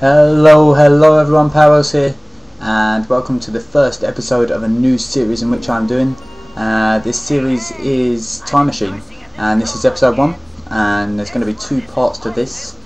Hello, hello everyone, Powellz here, and welcome to the first episode of a new series in which I'm doing. Uh, this series is Time Machine, and this is episode one, and there's going to be two parts to this.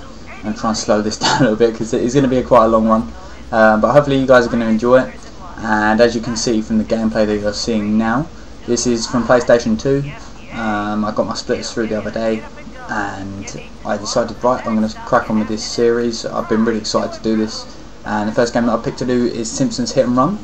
I'm to try and slow this down a little bit because it is going to be a quite a long one, uh, but hopefully you guys are going to enjoy it. And as you can see from the gameplay that you're seeing now, this is from PlayStation 2. Um, I got my splitters through the other day, and I decided right I'm going to crack on with this series. I've been really excited to do this. And the first game that I picked to do is Simpsons Hit and Run.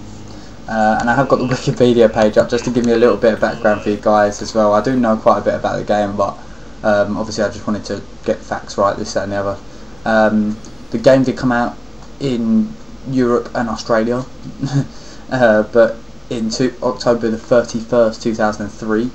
Uh, and I have got the Wikipedia page up just to give me a little bit of background for you guys as well. I do know quite a bit about the game but um, obviously I just wanted to get facts right this that and the other. Um, the game did come out in Europe and Australia. Uh, but in October the 31st 2003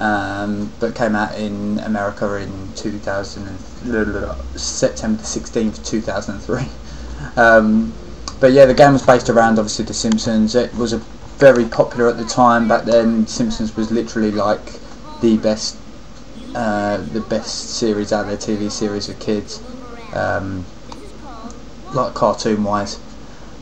um, but came out in America in 2000 September 16th 2003 um, but yeah the game was based around obviously The Simpsons. It was a very popular at the time. Back then Simpsons was literally like the best uh, the best series out there TV series for kids um, like cartoon wise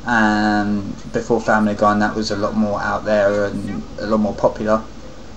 and before Family Guy and that was a lot more out there and a lot more popular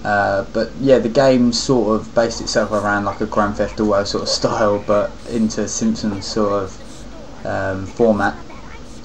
uh, but yeah, the game sort of based itself around like a Grand Theft Auto sort of style, but into Simpsons sort of um, format.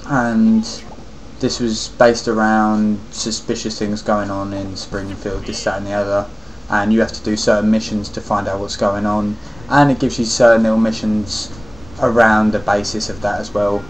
And this was based around suspicious things going on in Springfield, this, that, and the other. And you have to do certain missions to find out what's going on, and it gives you certain little missions around the basis of that as well.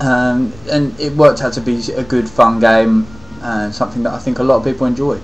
Um, and it worked out to be a good, fun game, and something that I think a lot of people enjoyed.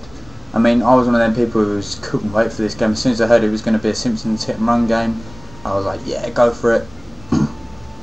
I mean, I was one of them people who couldn't wait for this game. As soon as I heard it was going to be a Simpsons hit and run game, I was like, yeah, go for it.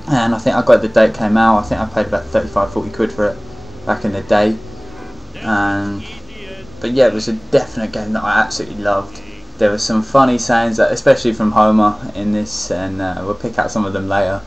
and I think I got the it came out. I think I paid about 35, 40 quid for it back in the day. And but yeah, it was a definite game that I absolutely loved. There were some funny sayings, that, especially from Homer in this, and uh, we'll pick out some of them later.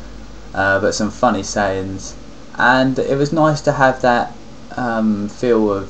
Uh, but some funny sayings, and it was nice to have that um, feel of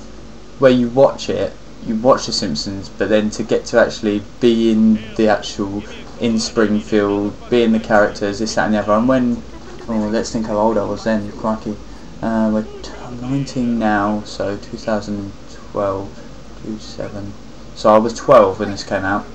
where you watch it you watch The Simpsons, but then to get to actually be in the actual in Springfield, being the characters, this, that, and the other. And when, oh, let's think how old I was then, crikey. Uh, we're t- 19 now, so 2012, 27. So I was 12 when this came out.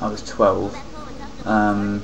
I was 12. Um,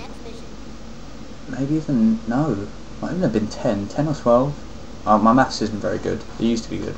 maybe even, no, might even have been 10, 10 or 12. Oh, my maths isn't very good. It used to be good.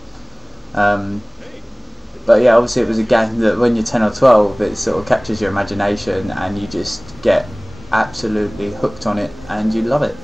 Um, but yeah, obviously it was a game that when you're 10 or 12, it sort of captures your imagination and you just get absolutely hooked on it and you love it.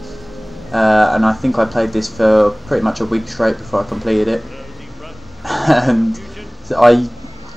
Uh, and I think I played this for pretty much a week straight before I completed it. and so I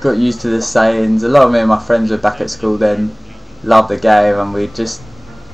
got used to the sayings. A lot of me and my friends were back at school then, loved the game, and we'd just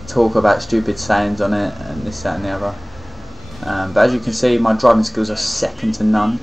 talk about stupid sayings on it and this, that, and the other. Um, but as you can see, my driving skills are second to none.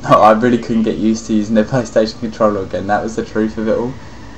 I really couldn't get used to using the PlayStation controller again. That was the truth of it all,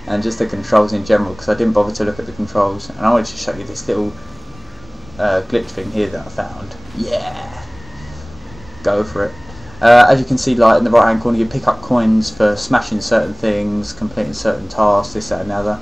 and just the controls in general. Because I didn't bother to look at the controls, and I wanted to show you this little uh, glitch thing here that I found. Yeah, go for it. Uh, as you can see, like in the right hand corner, you pick up coins for smashing certain things, completing certain tasks, this, that, and the other.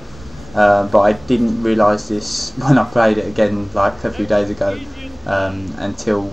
Uh, but I didn't realise this when I played it again, like a few days ago, um, until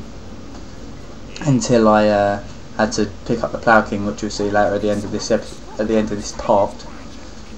until I uh, had to pick up the Plough King, which you'll see later at the end of this episode, at the end of this part.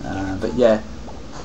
Uh, but yeah,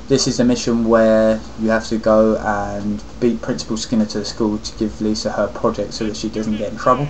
this is a mission where you have to go and beat Principal Skinner to the school to give Lisa her project so that she doesn't get in trouble,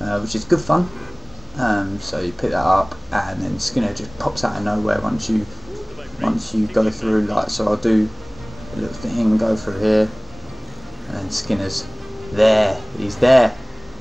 uh, which is good fun. Um, so you pick that up, and then Skinner just pops out of nowhere once you once you go through. Like so, I'll do a little thing, and go through here, and Skinner's there. He's there.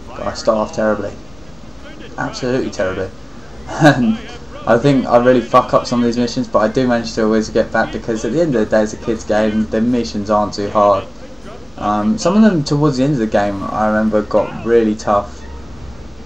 But I start off terribly absolutely terribly. And I think I really fuck up some of these missions, but I do manage to always get back because at the end of the day, it's a kid's game. The missions aren't too hard. Um, some of them towards the end of the game, I remember, got really tough.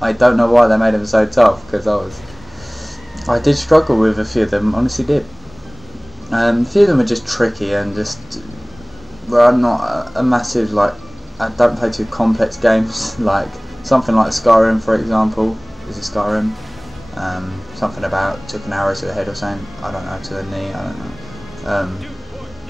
I don't know why they made them so tough because I was, I did struggle with a few of them. Honestly, did. Um, a few of them are just tricky and just. Well, I'm not a, a massive like. I don't play too complex games like something like Skyrim, for example is it Skyrim? Um, something about took an arrow to the head or something. I don't know to the knee. I don't know. Um,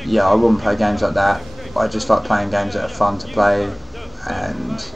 yeah, I wouldn't play games like that. I just like playing games that are fun to play. and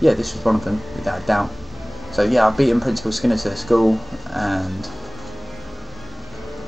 yeah, this was one of them without a doubt. So yeah, I've beaten Principal Skinner to the school, and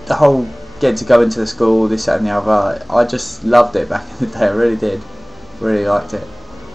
the whole getting to go into the school, this that and the other, I just loved it back in the day. I really did, really liked it.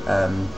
Um,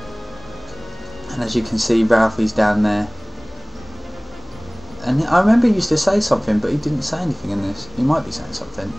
and as you can see, Ralphie's down there. And I remember he used to say something, but he didn't say anything in this. He might be saying something,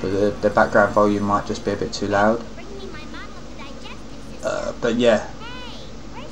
but the, the background volume might just be a bit too loud. Uh, but yeah,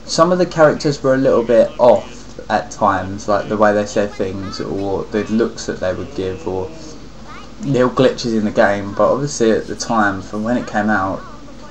some of the characters were a little bit off at times, like the way they said things or the looks that they would give or little glitches in the game. But obviously at the time, from when it came out,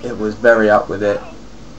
it was very up with it.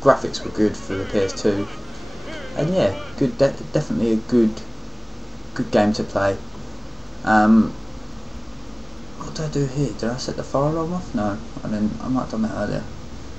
Graphics were good for the PS2, and yeah, good, de definitely a good, good game to play. Um, what did I do here? Did I set the fire alarm off? No, I didn't. I might have done that earlier.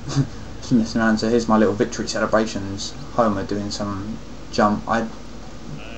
Just messing around. So here's my little victory celebrations. Homer doing some jump. I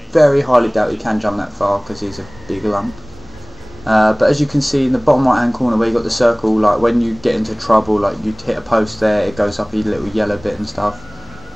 very highly doubt he can jump that far because he's a big lump. Uh, but as you can see in the bottom right hand corner where you got the circle, like when you get into trouble, like you hit a post there, it goes up a little yellow bit and stuff.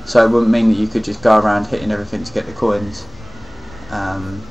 So it wouldn't mean that you could just go around hitting everything to get the coins um,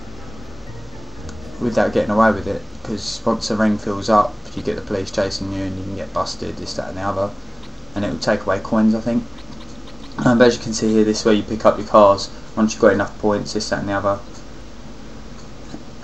without getting away with it. Because once the ring fills up, you get the police chasing you and you can get busted, this, that and the other. And it will take away coins, I think. Um, but as you can see here, this is where you pick up your cars once you've got enough points, this, that and the other.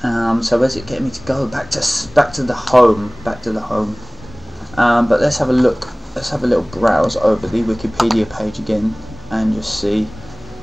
Um, so where's it getting me to go? Back to back to the home. Back to the home. Um, but let's have a look. Let's have a little browse over the Wikipedia page again and just see.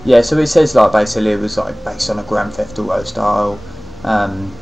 Yeah, so it says like basically it was like based on a Grand Theft Auto style. Um,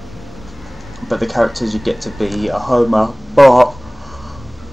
but the characters you get to be a Homer, Bart.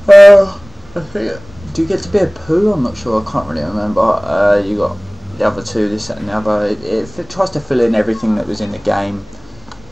Uh, I think do you get to be Apu? I'm not sure. I can't really remember. Uh, you got the other two, this and the other. It, it, it, tries to fill in everything that was in the game.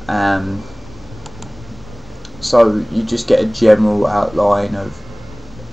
Um, so you just get a general outline of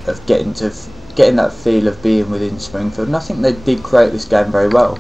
of getting to getting that feel of being within Springfield. And I think they did create this game very well.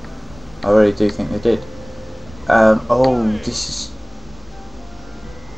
I really do think they did. Um, oh, this is.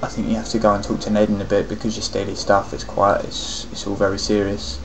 I think you have to go and talk to Ned in a bit because you're stealing stuff. It's quite. It's it's all very serious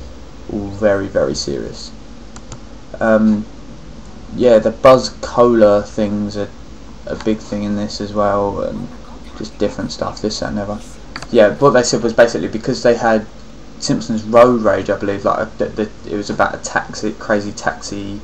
all very very serious. Um, yeah, the Buzz Cola things are a big thing in this as well, and just different stuff. This and never. Yeah, what they said was basically because they had Simpsons Road Rage, I believe, like it was about a taxi, crazy taxi.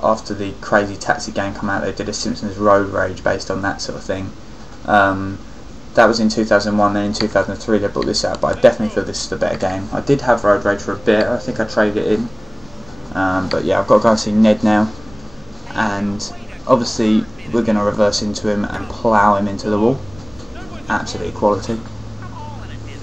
After the Crazy Taxi game come out, they did a Simpsons Road Rage based on that sort of thing. Um, that was in 2001 then in 2003 they brought this out but I definitely feel this is the better game I did have Road Rage for a bit I think I traded it in um, but yeah I've got to go and see Ned now and obviously we're going to reverse into him and plough him into the wall absolute quality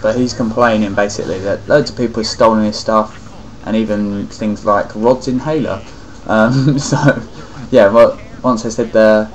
but he's complaining basically that loads of people have stolen his stuff and even things like Rod's inhaler um, so yeah well once I said there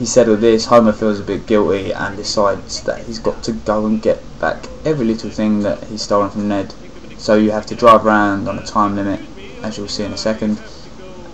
he said with this, Homer feels a bit guilty and decides that he's got to go and get back every little thing that he's stolen from Ned. So you have to drive around on a time limit, as you'll see in a second,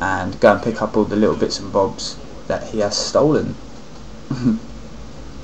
and go and pick up all the little bits and bobs that he has stolen.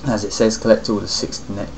as it says, collect all the six, Ned,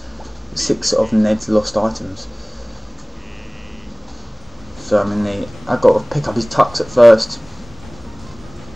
six of Ned's lost items. So I mean, the I got to pick up his tux at first,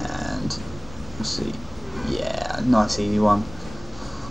and let's see Yeah, nice easy one.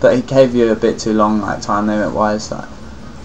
But he gave you a bit too long, like time limit wise. Like,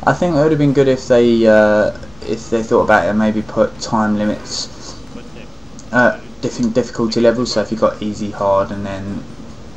I think it would have been good if they uh, if they thought about it and maybe put time limits at different difficulty levels. So if you got easy, hard, and then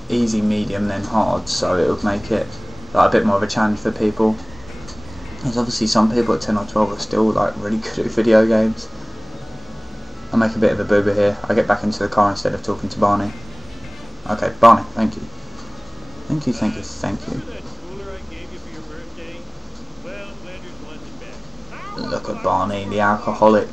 easy, medium, then hard, so it would make it like a bit more of a challenge for people. There's obviously some people at 10 or 12 are still like really good at video games. I make a bit of a boober here. I get back into the car instead of talking to Barney. Okay, Barney, thank you. Thank you, thank you, thank you. Look at Barney, the alcoholic,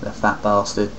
the fat bastard.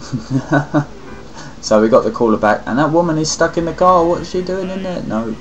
so we got the caller back, and that woman is stuck in the car. What is she doing in there? No.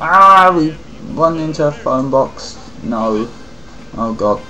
Ah, we run into a phone box. No. Oh god.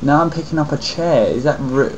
Now I'm picking up a chair. Is that re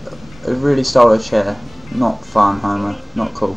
a really stylish chair? Not fun, Homer. Not cool.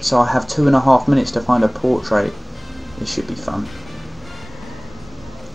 So I have two and a half minutes to find a portrait. This should be fun.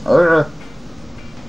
Uh,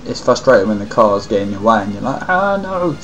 it's frustrating when the cars get in your way and you're like, ah no.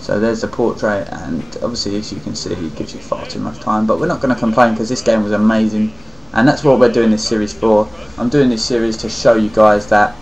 So there's the portrait, and obviously, as you can see, it gives you far too much time. But we're not going to complain because this game was amazing, and that's what we're doing this series for. I'm doing this series to show you guys that,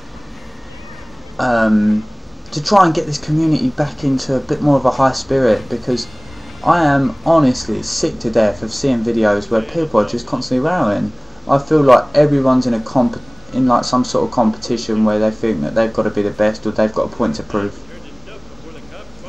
um, to try and get this community back into a bit more of a high spirit because I am honestly sick to death of seeing videos where people are just constantly rowing. I feel like everyone's in a comp in like some sort of competition where they think that they've got to be the best or they've got a point to prove.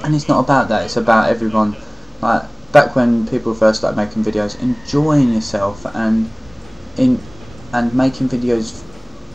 And it's not about that, it's about everyone like back when people first started making videos, enjoying yourself and in and making videos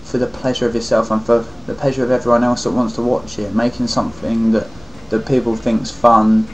for the pleasure of yourself and for the pleasure of everyone else that wants to watch it, making something that that people think's fun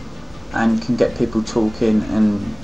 and can get people talking and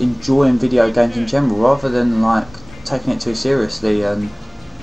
enjoying video games in general rather than like taking it too seriously and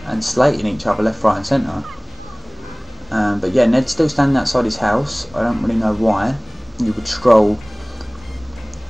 and slating each other left, right and centre. Um, but yeah, Ned's still standing outside his house. I don't really know why. You would stroll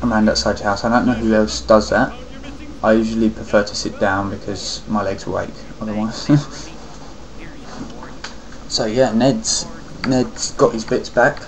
around outside your house. I don't know who else does that. I usually prefer to sit down because my legs will ache otherwise. so yeah, Ned's Ned's got his bits back.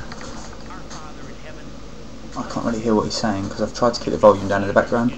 I can't really hear what he's saying because I've tried to keep the volume down in the background.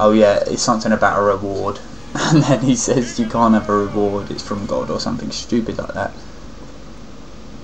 Oh yeah, it's something about a reward. And then he says you can't have a reward, it's from God or something stupid like that.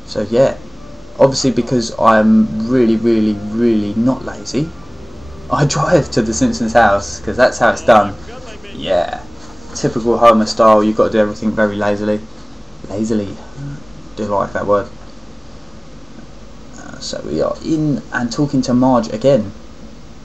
So yeah, obviously because I'm really, really, really not lazy, I drive to the Simpsons house because that's how it's done. Yeah, typical Homer style, you've got to do everything very lazily. Lazily, do like that word. So we are in and talking to Marge again.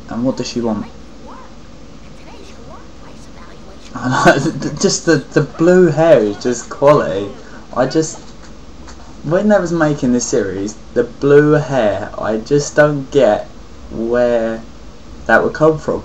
And what does she want? just the, the blue hair is just quality. I just when I was making this series, the blue hair, I just don't get where that would come from.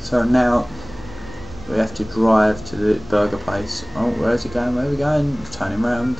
So now we have to drive to the burger place. Oh, where's he going? Where are we going? Turn him around.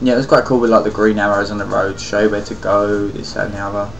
Yeah, it was quite cool with like the green arrows on the road, show where to go, this and the other.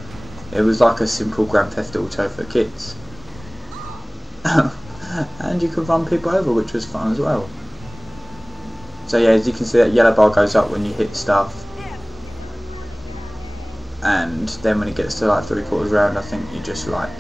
It was like a simple Grand Theft Auto for kids. and you could run people over, which was fun as well. So yeah, as you can see that yellow bar goes up when you hit stuff. And then when it gets to like three quarters round, I think you just like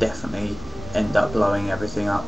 definitely end up blowing everything up.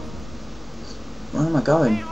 Where am I going?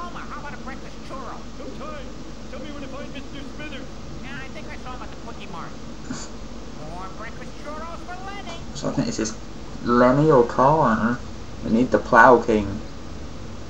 So I think this is Lenny or Carl. We need the Plough King.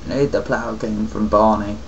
We need the Plough King from Barney.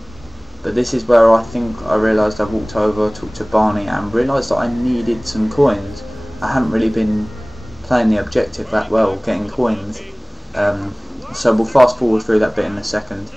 But this is where I think I realised I walked over, talked to Barney and realised that I needed some coins. I hadn't really been playing the objective that well, getting coins. Um, so we'll fast forward through that bit in a second.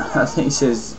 I think he says,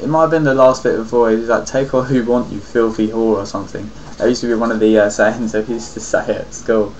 it might have been the last bit before, he's like, take all who want you filthy whore or something. That used to be one of the uh, sayings I used to say at school.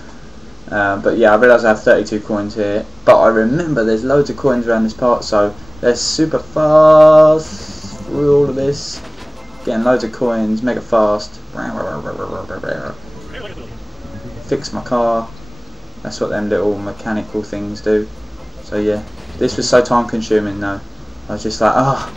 Um, but yeah, I realise I have 32 coins here. But I remember there's loads of coins around this part, so let's super fast through all of this. Getting loads of coins, mega fast. Fix my car. That's what them little mechanical things do. So yeah, this was so time consuming though. I was just like, ah,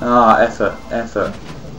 oh, ah, oh, effort, effort.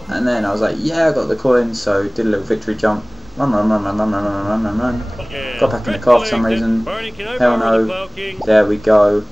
And then I was like, yeah, I got the coins, so did a little victory jump. Run, run, run, run, run, run, run, run, run, run. Got back in the car for some reason. Hell no. There we go.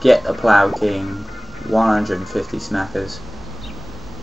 Get the Plough King. 150 smackers.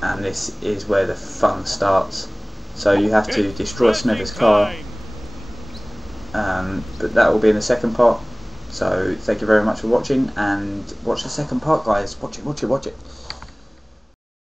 And this is where the fun starts. So you have to destroy Smithers' car. Um, but that will be in the second part. So thank you very much for watching and watch the second part guys. Watch it, watch it, watch it.